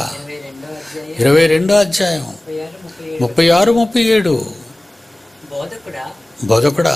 ఇరవై రెండో అధ్యాయం ముప్పై ఆరు ముప్పై ఏడు ముప్పై ఆరు ముప్పై ఏడు బోధకుడా?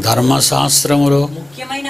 ధర్మశాస్త్రములో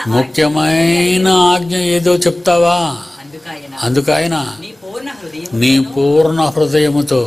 ముఖ్యమైన ఆజ్ఞ ఏదో? చెప్తావా? అందుకాయన అందుకైన నీ పూర్ణ హృదయముతో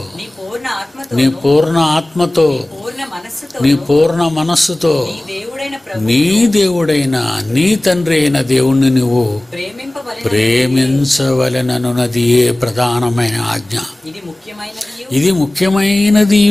నీ పూర్ణ ఆత్మతో నీ పూర్ణ మనస్సుతో నీ దేవుడైన నీ తండ్రి అయిన దేవుణ్ణి నువ్వు ప్రేమించవలెననున్నది ఏ ప్రధానమైన ఆజ్ఞ? ఇది ముఖ్యమైనది?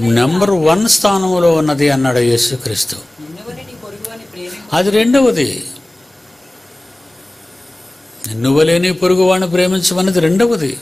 నెంబర్ వన్ స్థానంలో ఉన్నది అన్నాడు యేసుక్రీస్తు. అది రెండవది. నువ్వలేని పొరుగువాడిని ప్రేమించమన్నది రెండవది.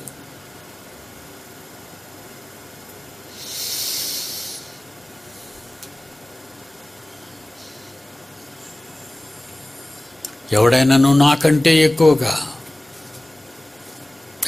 ఎవడైనాను నాకంటే ఎక్కువగా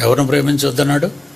ఎవరిని ప్రేమించొద్దన్నాడు?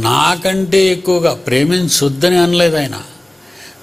నాకంటే ఎక్కువగా ప్రేమించొద్దని అనలేదు ఆయన.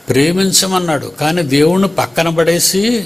ప్రేమించమన్నాడు. కానీ దేవుణ్ణి పక్కన పడేసి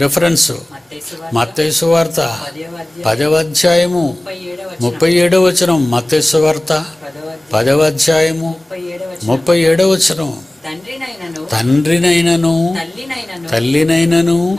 రెఫరెన్స్. మత్తైసు వార్త పదవ అధ్యాయం పదవ అధ్యాయము ముప్పై ఏడవ వచనం. మత్తైసు వార్త పదవ అధ్యాయం పదవ అధ్యాయము ముప్పై ఏడవ వచనం. తండ్రినైనను తల్లినైనను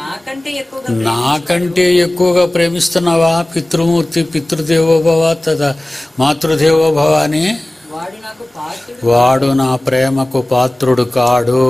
నాకంటే ఎక్కువగా ప్రేమిస్తున్నావా. పితృమూర్తి పితృదేవోభవ తద మాతృదేవోభవ అని? వాడు నా ప్రేమకు పాత్రుడు కాడు.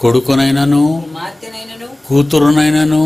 కొడుకునైనను కూతురునైనను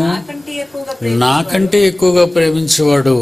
నాకంటే ఎక్కువగా ప్రేమించువాడు.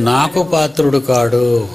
నాకు పాత్రుడు కాడు.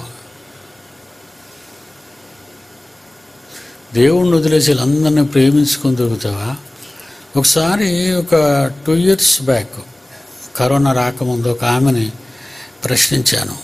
దేవుణ్ణి వదిలేసి వీళ్ళందరినీ ప్రేమించుకొని దొరుకుతావా ఒకసారి ఒక టూ ఇయర్స్ బ్యాక్ కరోనా రాకముందు ఒక ఆమెని ప్రశ్నించాను.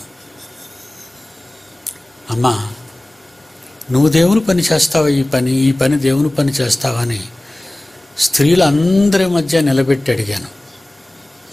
అమ్మా నువ్వు దేవుని పని చేస్తావా ఈ పని? ఈ పని దేవుని పని చేస్తావా అని స్త్రీలందరి మధ్య నిలబెట్టి అడిగాను.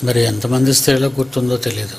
మరి ఎంతమంది స్త్రీలకు గుర్తుందో తెలియదు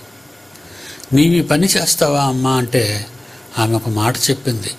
నీవి ఈ పని చేస్తావా అమ్మా? అంటే ఆమె ఒక మాట చెప్పింది.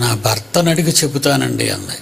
నా భర్తను అడిగి చెబుతానండి అంది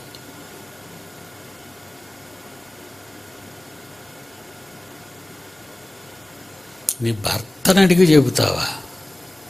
నీ భర్తను అడిగి చెబుతావా?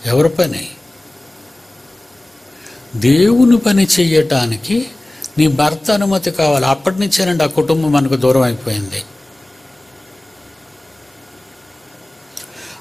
ఎవరి పని? దేవుని పని చెయ్యటానికి నీ భర్త అనుమతి కావాలి. అప్పటి నుంచేనండి ఆ కుటుంబం మనకు దూరం అయిపోయింది.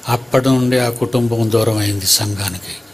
అప్పటి నుండి ఆ కుటుంబం దూరం అయింది సంఘానికి.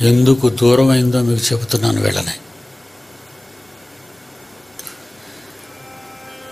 ఎందుకు దూరం అయిందో మీకు చెబుతున్నాను వెళ్ళనే.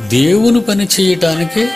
దేవుని పని చేయటానికి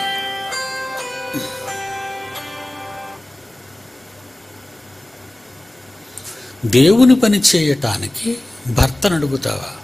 దేవుని పని చేయటానికి భర్తను అడుగుతావా?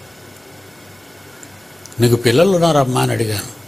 నీకు పిల్లలు ఉన్నారమ్మా అని అడిగాను.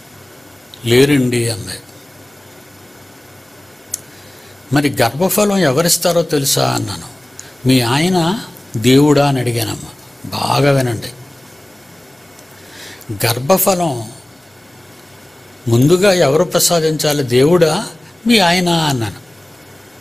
లేరండి అంది. మరి గర్భఫలం ఎవరిస్తారో తెలుసా అన్నాను. మీ ఆయన దేవుడా అని అడిగానమ్మా. బాగా వినండి. గర్భఫలం ముందుగా ఎవరు ప్రసాదించాలి? దేవుడా? మీ ఆయన అన్నాను.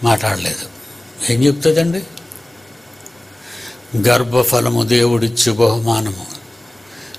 మాట్లాడలేదు. ఏం చెప్తుందండి? గర్భఫలము దేవుడిచ్చు బహుమానము.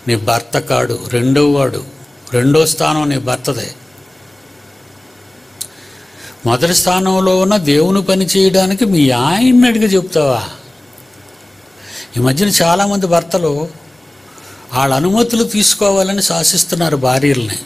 నీ భర్త కాడు రెండో వాడు రెండో స్థానం నీ భర్తదే. మొదటి స్థానంలో ఉన్న దేవుని పని చేయడానికి మీ ఆయన్ని అడిగి చెప్తావా? ఈ మధ్యన చాలామంది భర్తలు వాళ్ళ అనుమతులు తీసుకోవాలని శాసిస్తున్నారు భార్యల్ని.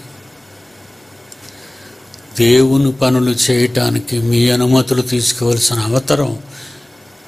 దేవుని పనులు చేయటానికి మీ అనుమతులు తీసుకోవాల్సిన అవసరం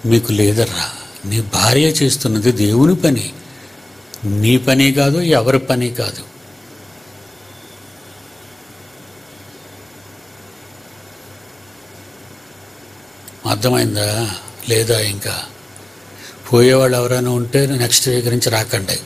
మీకు లేదర్రా. నీ భార్య చేస్తున్నది దేవుని పని. నీ పని కాదు ఎవరి పని కాదు. అర్థమైందా? లేదా ఇంకా? పోయేవాళ్ళు ఎవరైనా ఉంటే నెక్స్ట్ వీక్ నుంచి రాకండి.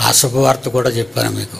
ఆ శుభవార్త కూడా చెప్పాను మీకు.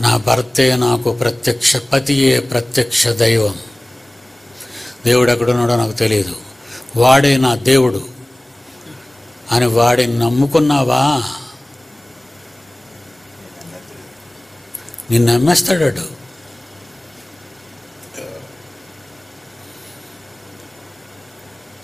నా భర్తే నాకు ప్రత్యక్ష పతియే ప్రత్యక్ష దైవం. దేవుడు ఎక్కడున్నాడో నాకు తెలియదు వాడే నా దేవుడు. అని వాడిని నమ్ముకున్నావా? నిన్ను నమ్మేస్తాడాడు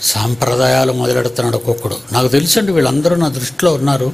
సాంప్రదాయాలు మొదలెడుతున్నాడు ఒక్కొక్కడు నాకు తెలుసండి వీళ్ళందరూ నా దృష్టిలో ఉన్నారు.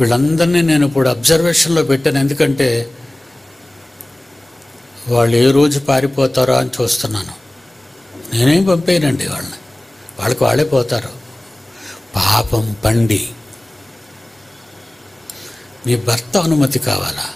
వీళ్ళందరినీ నేను ఇప్పుడు అబ్జర్వేషన్లో పెట్టాను. ఎందుకంటే వాళ్ళు ఏ రోజు పారిపోతారో అని చూస్తున్నాను. నేనేం పంపేయనండి వాళ్ళని. వాళ్ళకి వాళ్ళే పోతారు. పాపం పండి. నీ భర్త అనుమతి కావాలా?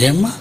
ఏమ్మా?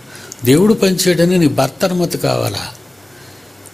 దేవుడు పనిచేయడానికి నీ భర్త అనుమతి కావాలా?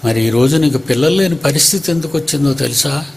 మరి ఈరోజు నీకు పిల్లలు లేని పరిస్థితి ఎందుకు వచ్చిందో తెలుసా?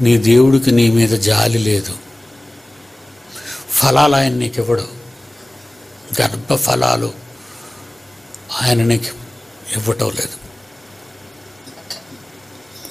నీ దేవుడికి నీ మీద జాలి లేదు. ఫలాలు ఆయన నీకు ఇవ్వడు. గర్భ ఫలాలు ఆయన నీకు ఇవ్వటం లేదు.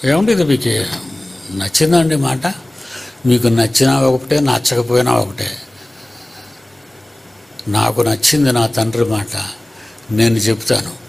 ఏమండి ఇది మీకు నచ్చిందండి మాట? మీకు నచ్చినా ఒకటే నచ్చకపోయినా ఒకటే. నాకు నచ్చింది నా తండ్రి మాట. నేను చెప్తాను.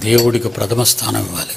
దేవుడికి ప్రథమ స్థానం ఇవ్వాలి.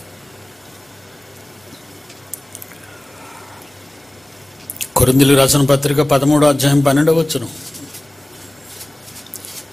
కొరిందీలకు రాసిన పత్రిక పదమూడో అధ్యాయం పన్నెండవ వచ్చును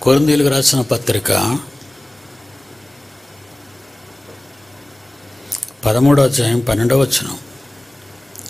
కొరిందీలకు రాసిన పత్రిక పదమూడో అధ్యాయం పన్నెండవ వచ్చును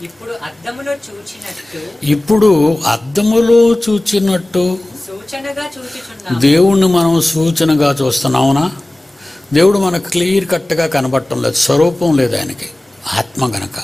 ఇప్పుడు అద్దములో చూచినట్టు ఇప్పుడు అద్దములో చూచినట్టు దేవుణ్ణి మనం సూచనగా చూస్తున్నావునా దేవుడు మనకు క్లియర్ కట్గా కనబడటం లేదు స్వరూపం లేదు ఆయనకి ఆత్మ గనక.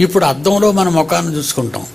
ఇప్పుడు అద్దంలో మన ముఖాన్ని చూసుకుంటాం.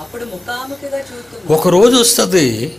అప్పుడు ముఖాముఖిగా చూస్తూ ఒక రోజు వస్తుంది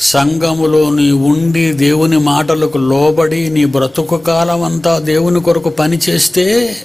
సంఘములో నీ ఉండి దేవుని మాటలకు లోబడి నీ బ్రతుకు కాలం అంతా దేవుని కొరకు పని చేస్తే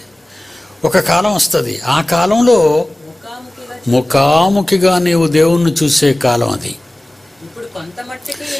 ఒక కాలం వస్తుంది. ఆ కాలంలో ముఖాముఖిగా నీవు దేవుణ్ణి చూసే కాలం అది.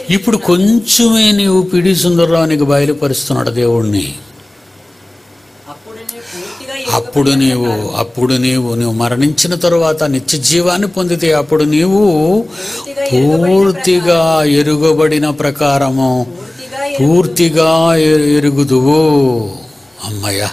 ఇప్పుడు కొంచెమే నీవు పిడి సుందరరావునికి బయలుపరుస్తున్నాడు దేవుణ్ణి. అప్పుడు నీవు అప్పుడు నీవు నువ్వు మరణించిన తరువాత నిత్య జీవాన్ని పొందితే అప్పుడు నీవు పూర్తిగా ఎరుగబడిన ప్రకారము. పూర్తిగా ఎరుగుదువు. అమ్మయ్య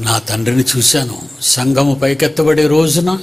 నా తండ్రిని చూశాను. సంఘము పైకెత్తబడే రోజున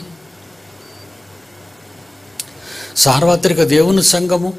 సార్వత్రిక దేవుని సంఘము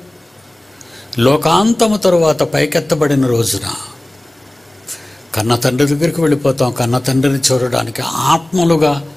లోకాంతము తరువాత పైకెత్తబడిన రోజున కన్న తండ్రి దగ్గరికి వెళ్ళిపోతాం. కన్న తండ్రిని చూడడానికి ఆత్మలుగా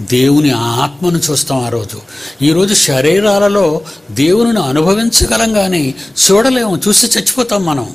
దేవుని ఆత్మను చూస్తాం ఆ రోజు. ఈరోజు శరీరాలలో దేవుని అనుభవించగలం కానీ చూడలేము. చూసి చచ్చిపోతాం మనం.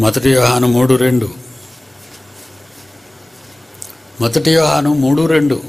మొదటి వ్యవహారం మూడు రెండు. మొదటి యోహాను మూడు రెండు.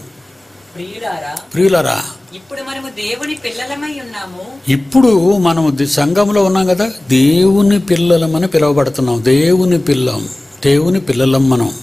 ప్రియులారా ఇప్పుడు మనము దేవుని పిల్లలమై ఉన్నాము. ఇప్పుడు మనం ది- సంఘంలో ఉన్నాం కదా దేవుని పిల్లలమని పిలువబడుతున్నాం. దేవుని పిల్లం దేవుని పిల్లలం మనం.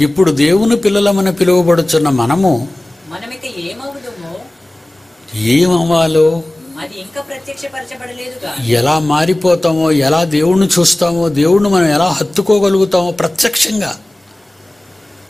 ఇప్పుడు దేవుని పిల్లలమని పిలువబడుచున్న మనము ఏమవుదుమో? ఏమవ్వాలో? అది ఇంకా ప్రత్యక్షపరచబడలేదుగా ఎలా మారిపోతామో ఎలా దేవుణ్ణి చూస్తామో దేవుణ్ణి మనం ఎలా హత్తుకోగలుగుతామో ప్రత్యక్షంగా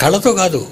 కళతో కాదు.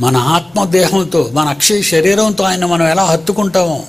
మన ఆత్మదేహంతో మన అక్షయ శరీరంతో ఆయన మనం ఎలా హత్తుకుంటామో.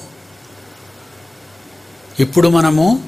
ఇప్పుడు మనము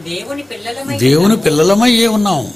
దేవుని పిల్లలమై దేవుని ఉన్నాము. పిల్లలమయ్యే ఉన్నాం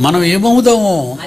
మనం ఏమవుదాము?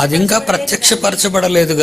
అది ఇంకా ప్రత్యక్షపరచబడలేదు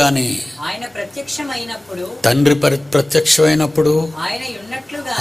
ప్రత్యక్షమైనప్పుడు తండ్రి పరి ప్రత్యక్షమైనప్పుడు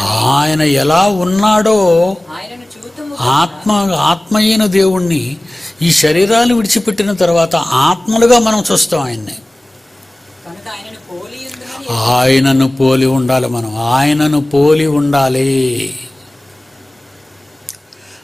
ఆయన ఎలా ఉన్నాడో ఆత్మ ఆత్మయైన దేవుణ్ణి ఈ శరీరాలు విడిచిపెట్టిన తర్వాత ఆత్మలుగా మనం చూస్తాం ఆయన్ని. ఆయనను పోలి ఉండాలి మనం. ఆయనను పోలి ఉండాలి.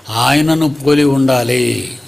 ఆయనను పోలి ఉండాలి.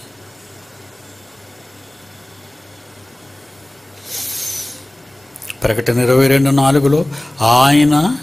ప్రకటన ఇరవై రెండు నాలుగులో ఆయన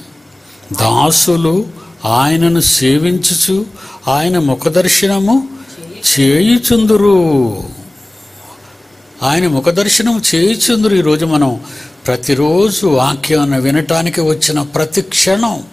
దాసులు ఆయనను సేవించుచు ఆయన ముఖదర్శనము చేయుచుందురు. ఆయన ముఖదర్శనం చేయుచుందురు. ఈరోజు మనం ప్రతిరోజు వాక్యాన్ని వినటానికి వచ్చిన ప్రతి క్షణం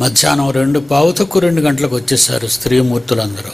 మధ్యాహ్నం రెండు పావుతకు రెండు గంటలకు వచ్చేసారు స్త్రీమూర్తులందరూ.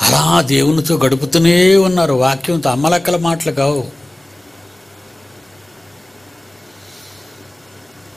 అలా దేవునితో గడుపుతూనే ఉన్నారు. వాక్యంతో అమ్మలక్కల మాటలు కావు.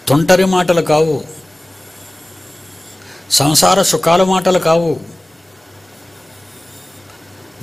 తొంటరి మాటలు కావు. సంసార సుఖాల మాటలు కావు.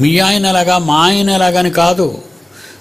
మీ ఆయన ఎలాగా మా ఆయన ఎలాగని కాదు.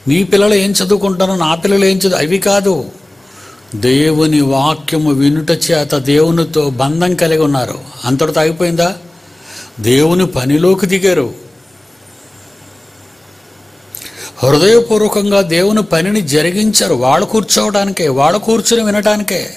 మీ పిల్లలు ఏం చదువుకుంటారో నా పిల్లలు ఏం చదువు అవి కాదు. దేవుని వాక్యము వినుట చేత దేవునితో బంధం కలిగి ఉన్నారు. అంతటితో అయిపోయిందా దేవుని పనిలోకి దిగారు. హృదయపూర్వకంగా దేవుని పనిని జరిగించారు. వాళ్ళు కూర్చోవడానికే వాళ్ళు కూర్చుని వినటానికే.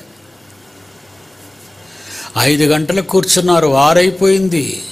ఐదు గంటలు కూర్చున్నారు ఆరైపోయింది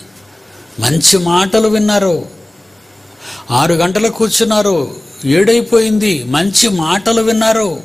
మంచి మాటలు విన్నారు. ఆరు గంటలు కూర్చున్నారు ఏడైపోయింది మంచి మాటలు విన్నారు.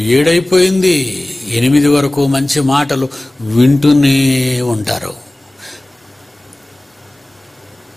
ఏడైపోయింది ఎనిమిది వరకు మంచి మాటలు వింటూనే ఉంటారు.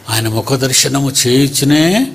ఆయన ముఖ దర్శనము చేయించునే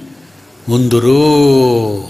ఉందురు.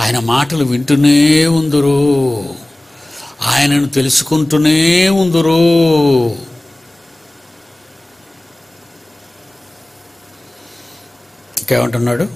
ఆయన మాటలు వింటూనే ఉందురు. ఆయనను తెలుసుకుంటూనే ఉందరు. ఇంకేమంటున్నాడు?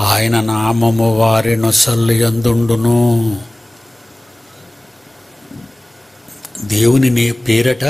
ఆయన నామము వారి నొసల్లు ఎందుండును దేవుని నీ పేరట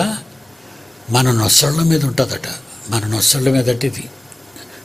మన నొసళ్ళ మీద ఉంటుందట. మన నొసళ్ళ మీద అంటే ఇది.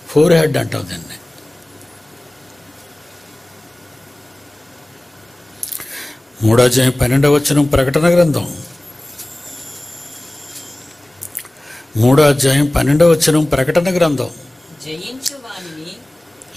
ఫోర్ హెడ్ అంటాం దాన్ని మూడో అధ్యాయం పన్నెండవ వచనం ప్రకటన గ్రంథం. మూడో అధ్యాయం పన్నెండవ వచనం ప్రకటన గ్రంథం.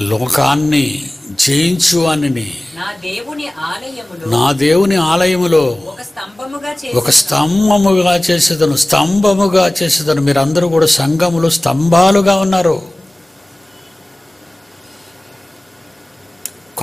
లోకాన్ని జయించు వానిని నా దేవుని ఆలయములో నా దేవుని ఆలయములో ఒక స్తంభముగా ఒక చేసి స్తంభముగా చేసేదను స్తంభముగా చేసేదను. మీరందరూ కూడా సంఘములు స్తంభాలుగా ఉన్నారు.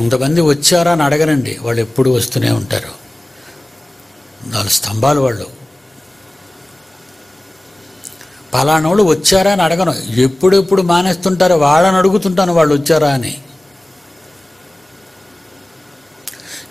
కొంతమంది వచ్చారా అని అడగనండి. వాళ్ళు ఎప్పుడు వస్తూనే ఉంటారు. నాలుగు స్తంభాలు వాళ్ళు. పలానోళ్ళు వచ్చారా అని అడగను. ఎప్పుడెప్పుడు మానేస్తుంటారో వాళ్ళని అడుగుతుంటాను వాళ్ళు వచ్చారా అని.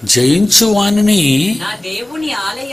జయించు వాణిని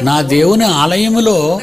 నా దేవుని ఆలయములో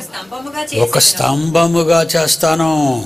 ఒక స్తంభముగా చేస్తాను.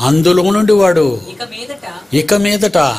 అందులో నుండి వాడు ఇక మీదట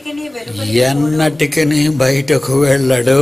ఇక మీదట ఎన్నటికి వెలుగు ఎన్నటికి బయటకు వెళ్ళడు.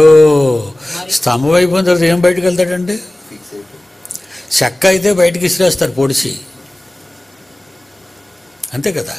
స్తంభం అయిపోయిన తర్వాత ఏం బయటకు వెళ్తాడండి? చెక్క అయితే బయటికి ఇసిరేస్తారు పొడిచి. అంతే కదా?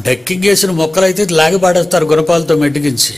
డక్కింగ్ వేసిన మొక్కలు అయితే లాగి పాడేస్తారు గుణపాలతో మెట్టికించి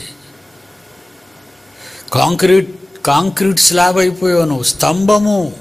కాంక్రీట్ కాంక్రీట్ స్లాబ్ అయిపోయావు నువ్వు. స్తంభము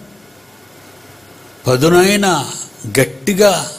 పదునైన గట్టిగా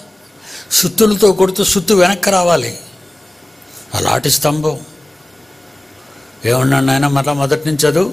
సుత్తులతో కొడుతూ సుత్తు వెనక్కి రావాలి. అలాంటి స్తంభం. ఏమన్నాడు నాయన మరలా మొదటి నుంచి చదువు?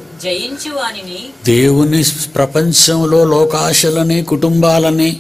దేవుని ప్రపంచంలో లోకాశలని కుటుంబాలని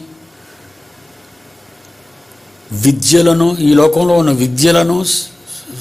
విద్యలను ఈ లోకంలో ఉన్న విద్యలను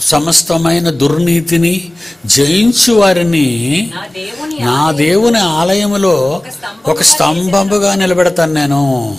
సమస్తమైన దుర్నీతిని జయించు వారిని నా దేవుని నా ఆలయం దేవుని ఆలయములో ఒక స్తంభముగా నిలబెడతాను నేను.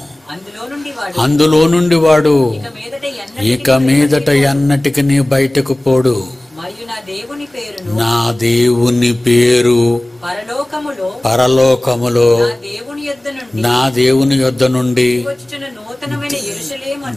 అందులో నుండి వాడు. ఇక మీదట ఎన్నటికి నీ బయటకు పోడు. నా దేవుని పేరు పరలోకములో నా దేవుని యొద్ద నుండి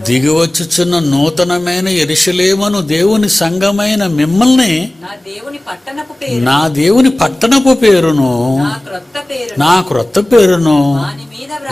దిగివచ్చుచున్న నూతనమైన ఎరుషలేమను దేవుని సంఘమైన మిమ్మల్ని నా దేవుని పట్టణపు పేరును నా క్రొత్త పేరును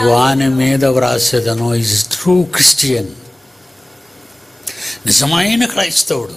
వాని మీద వ్రాసేదను. ఇస్ ట్రూ క్రిస్టియన్ నిజమైన క్రైస్తవుడు.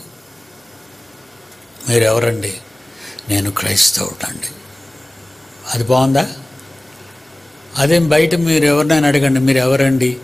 మీరెవరండి? నేను క్రైస్తవుడు అండి అది బాగుందా? అదేం బయట మీరు ఎవరినైనా అడగండి మీరు ఎవరండి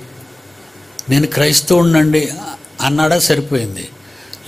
నేను క్రైస్తవుడినండి అన్నాడా సరిపోయింది.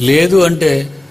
లేదు అంటే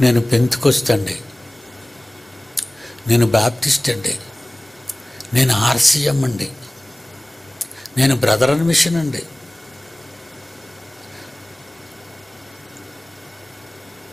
నేను పెంతుకొస్తండి. నేను బాప్టిస్ట్ అండి. నేను ఆర్సీఎం అండి. నేను బ్రదర్ అండ్ మిషన్ అండి.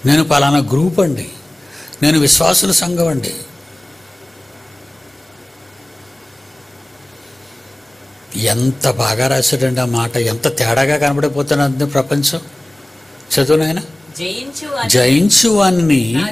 నేను పలానా గ్రూప్ అండి. నేను విశ్వాసుల సంఘం అండి. ఎంత బాగా రాశాడండి ఆ మాట. ఎంత తేడాగా కనబడిపోతున్నది ప్రపంచం. చదువునైనా జయించు వాని జయించు వాణ్ణి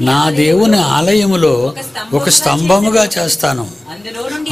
నా దేవుని ఆలయములో ఒక స్తంభముగా చేస్తాను.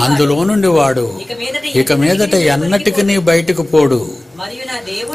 అందులో నుండి వాడు. ఇక మీదట ఎన్నటికి నీ బయటకు పోడు.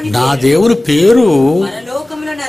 నా దేవుని పేరు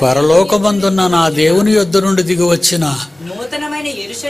పరలోకమందున్న నా దేవుని యొద్ద నుండి దిగి వచ్చిన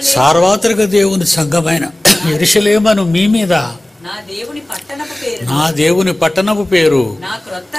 సార్వత్రిక దేవుని సంఘమైన ఎరుషలేమను మీ మీద. నా దేవుని పట్టణపు పేరు.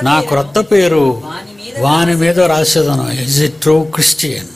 నా క్రొత్త పేరు. వాని మీద వాని మీద రాసేదను. ఇజ్ ఇట్ ట్రూ క్రిస్టియన్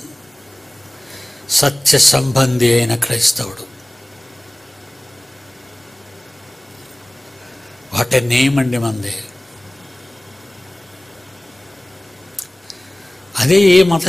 సత్య సంబంధి అయిన క్రైస్తవుడు. వాట్ నేమ్ అండి మంది. అదే ఏ మత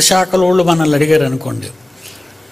మనల్ని అడిగారు అనుకోండి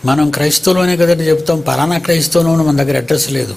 మనం క్రైస్తవులోనే కదండి చెప్తాం పలానా క్రైస్తవులు మన దగ్గర అడ్రస్ లేదు.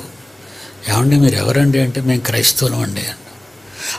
ఏమండి మీరు ఎవరండి అంటే మేము క్రైస్తవులం అండి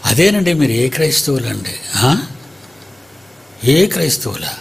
అదేనండి మీరు ఏ క్రైస్తవులండి ఏ క్రైస్తవులా?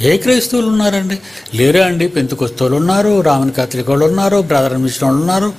ఏ క్రైస్తవులు ఉన్నారండి? లేరా అండి? పెంతుకొస్తవులు ఉన్నారు రామన్ కాత్రిక వాళ్ళు ఉన్నారు బ్రదర్ మిషన్ వాళ్ళు ఉన్నారు.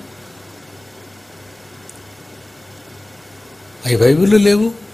అవి బైబిల్లో లేవు?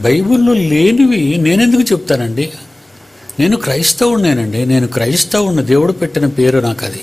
బైబిల్లో లేనివి నేనెందుకు చెప్తానండి? నేను క్రైస్తవుడినేనండి. నేను క్రైస్తవుడిని దేవుడు పెట్టిన పేరు నాకు అది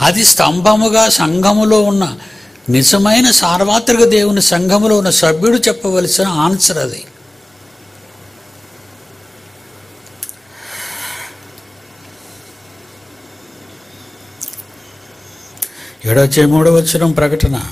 అది స్తంభముగా సంఘములో ఉన్న నిజమైన సార్వత్రిక దేవుని సంఘములో ఉన్న సభ్యుడు చెప్పవలసిన ఆన్సర్ అది. ఏడో అధ్యాయం మూడో వచనం ప్రకటన.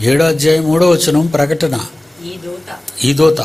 ఏడో అధ్యాయం మూడో వచనం ప్రకటన. ఈ దూత.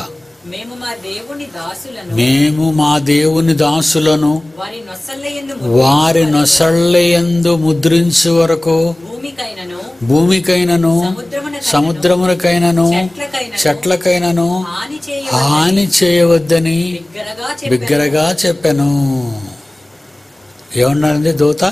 మేము మా దేవుని దాసులను వారి నొసళ్ళయందు ముద్రించు వరకు భూమికైనను సముద్రమునకైనను, చెట్లకైనను, హాని చేయ హాని చేయవద్దని బిగ్గరగా చెప్పాను. బిగ్గరగా చెప్పాను. ఏమన్నారండి దూత?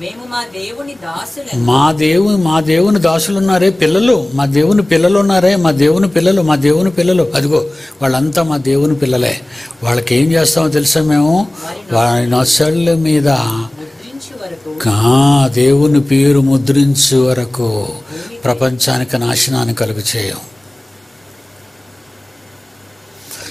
మేము మా దేవుని మా దేవు మా దేవుని దాసులు ఉన్నారే పిల్లలు మా దేవుని పిల్లలు ఉన్నారే మా దేవుని పిల్లలు మా దేవుని పిల్లలు. అదిగో వాళ్ళంతా మా దేవుని పిల్లలే. వాళ్ళకి ఏం చేస్తామో తెలుసా మేము? వారి నొసళ్ళ మీద. దేవుని పేరు ముద్రించు వరకు ప్రపంచానికి నాశనాన్ని కలుగు చేయం.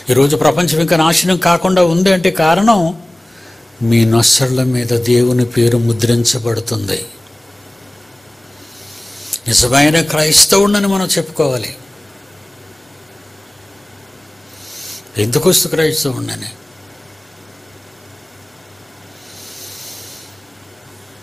ఈరోజు ప్రపంచం ఇంకా నాశనం కాకుండా ఉంది అంటే కారణం మీ నొసళ్ళ మీద దేవుని పేరు ముద్రించబడుతుంది. నిజమైన క్రైస్తవుడని మనం చెప్పుకోవాలి. ఎందుకు వస్తు క్రైస్తవుడని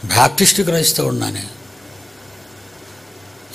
బ్యాప్టిస్ట్ క్రైస్తవుడినని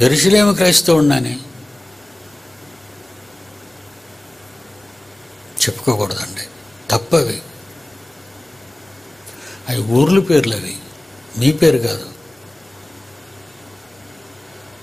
ఎరుషులేము క్రైస్తవుడినని చెప్పుకోకూడదండి. తప్పవి. అవి ఊర్ల పేర్లు అవి. మీ పేరు కాదు.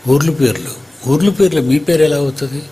ఊర్ల పేర్లు. ఊర్ల పేర్లు మీ పేరు ఎలా అవుతుంది?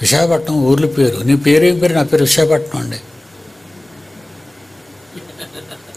విశాఖపట్నం ఊర్ల పేరు. నీ పేరేం పేరు? నా పేరు విశాఖపట్నం అండి.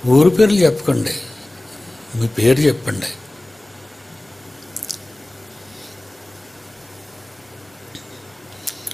ఊరు పేర్లు చెప్పకండి. మీ పేరు చెప్పండి.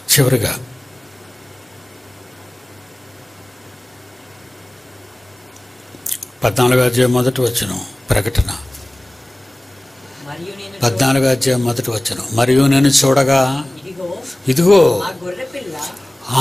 చివరిగా పద్నాలుగు అధ్యాయం మొదటి వచ్చును ప్రకటన. పద్నాలుగు అధ్యాయం మొదటి వచ్చును మరియు నేను చూడగా ఇదిగో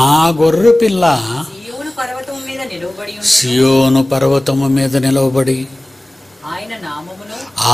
ఆ గొర్రె పిల్ల సీయోను పర్వతము మీద నిలవబడి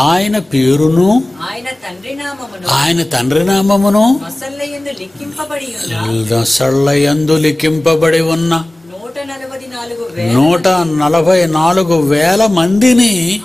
ఆయన పేరును ఆయన తండ్రి నామమును సళ్ళయందు లిఖింపబడి ఉన్న నూట నలభై నాలుగు వేల నూట నలభై నాలుగు వేల మందిని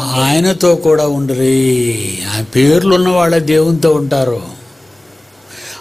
ఆయనతో కూడా ఉండరి. ఆ పేర్లు ఉన్న వాళ్ళే దేవునితో ఉంటారు.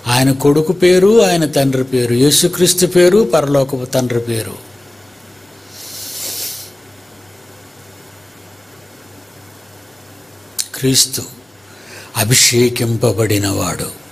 ఆయన కొడుకు పేరు ఆయన తండ్రి పేరు యేసుక్రీస్తు పేరు పరలోకపు తండ్రి పేరు. క్రీస్తు అభిషేకింపబడినవాడు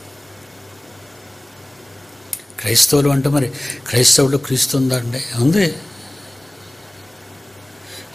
క్రైస్తవులు అంటే మరి క్రైస్తవులు క్రీస్తు ఉందా అండి ఉంది.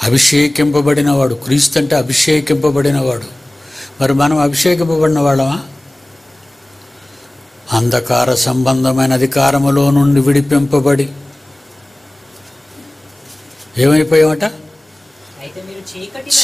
అభిషేకింపబడినవాడు క్రీస్తు అంటే అభిషేకింపబడినవాడు. మరి మనం అభిషేకింపబడిన వాళ్ళమా? అంధకార సంబంధమైన అధికారములో నుండి విడిపింపబడి. ఏమైపోయామట?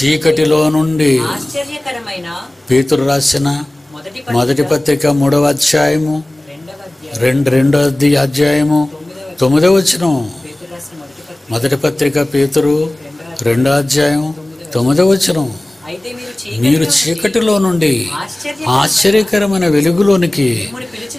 చీకటిలో నుండి పేతురు రాసిన మొదటి పత్రిక మూడవ అధ్యాయము రెండు రెండో అధ్యాయము. తొమ్మిదవ వచ్చిన వచనం. మొదటి పత్రిక పేతురు రెండో అధ్యాయం తొమ్మిదవ వచనం. మీరు చీకటిలో నుండి ఆశ్చర్యకరమైన వెలుగులోనికి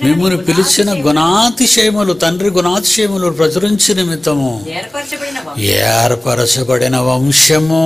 మిమ్మల్ని పిలిచిన గుణాతిశయములు తండ్రి గుణాతిశయములు ప్రచురించి నిమిత్తము ఏర్పరచబడిన ఏర్పరచబడిన వంశము.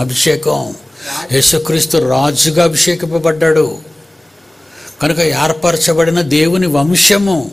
అభిషేకం. యేసుక్రీస్తు రాజుగా అభిషేకింపబడ్డాడు. కనుక ఏర్పరచబడిన దేవుని వంశము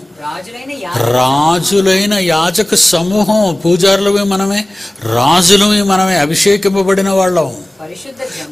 రాజులైన యాజక సమూహం పూజారులమే మనమే రాజులమే మనమే అభిషేకింపబడిన వాళ్ళం.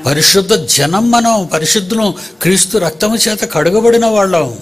పరిశుద్ధ జనం. మనం పరిశుద్ధులు క్రీస్తు రక్తము చేత కడుగబడిన వాళ్ళం.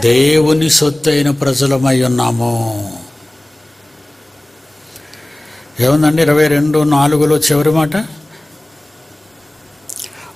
దేవుని సొత్తైన ప్రజలమై ఉన్నాము. ఏముందండి? ఇరవై రెండు నాలుగులో చివరి మాట?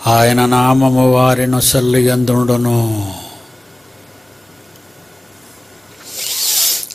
ఆయన నామము వారి నొసల్లి ఎందుండును.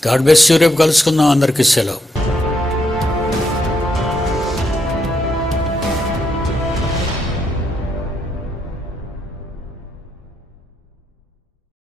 గాడ్ బెస్ట్ రేపు కలుసుకుందాం. అందరికీ సెలవు.